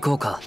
行こうか。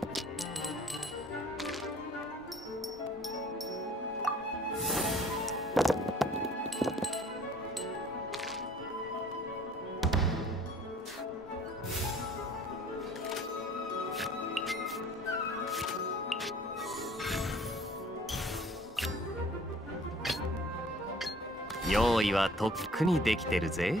用意はとっくにできてるぜ。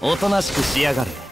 おとなしくしやがれ。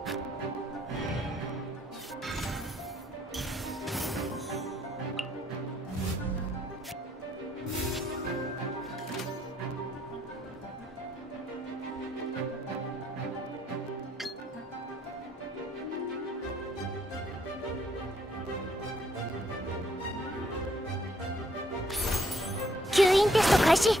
開始。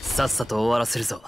さっさと終わらせるぞ。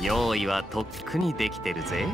用意はとっくにできてるぜ。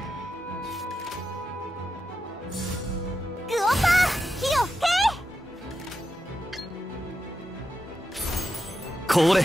グオパーヒロこれ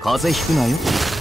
風邪ひくなよ。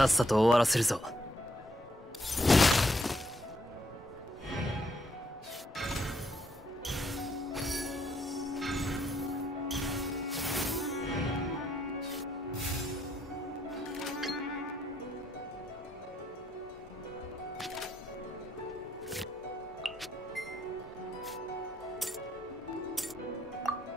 さっさと終わらせるぞ。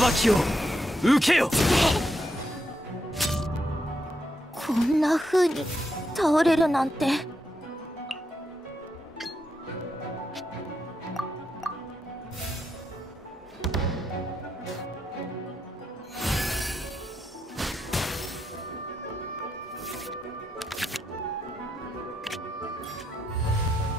裁きを受けよ。こんな風に倒れるなんて。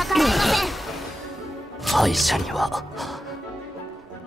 逆らえません。敗者には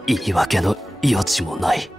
言い訳の余地もない。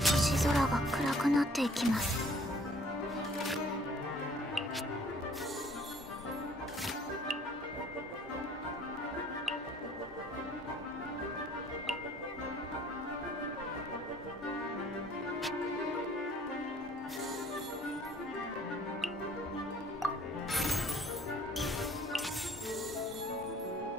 星空が暗くなっていきます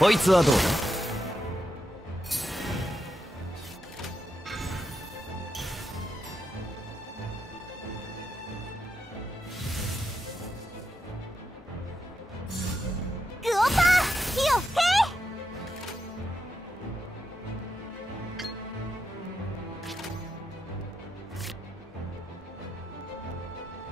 こいつはどうだ？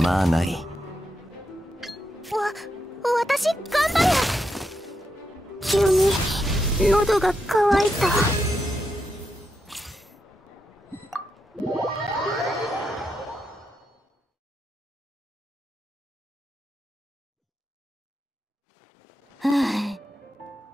まあない。わ私頑張る。急に喉が渇いた。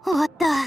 終わった。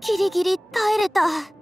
ギリギリ耐えれた